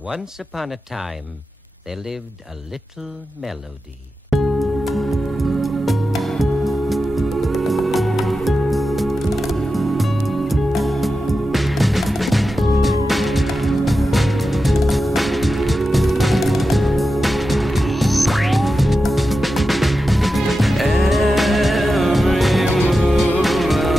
Once upon a time, there lived a little melody.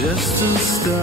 Just a stone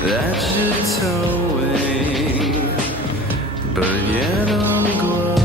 that you're towing, but yet I'm